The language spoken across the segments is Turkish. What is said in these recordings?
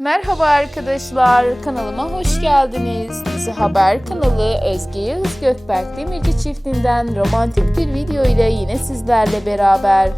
Merhaba arkadaşlar, kanalıma hoş geldiniz. Dizi Haber kanalı Özge Yağız Gökberk Demirci çiftinden romantik bir video ile yine sizlerle beraber.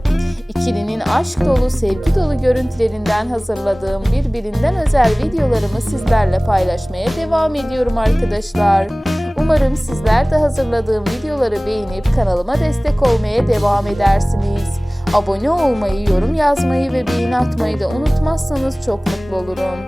İkilinin aşk dolu, sevgi dolu görüntülerinden hazırladığım birbirinden özel videolarımı sizlerle paylaşmaya devam ediyorum arkadaşlar. Umarım sizler de hazırladığım videoları beğenip kanalıma destek olmaya devam edersiniz. Abone olmayı, yorum yazmayı ve beğeni atmayı da unutmazsanız çok mutlu olurum.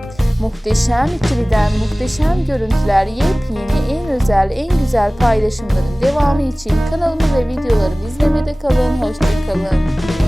Muhteşem ikiliden muhteşem görüntüler, yepyeni, en özel, en güzel paylaşımların devamı için kanalımı ve videolarımı izlemede kalın. Hoşçakalın.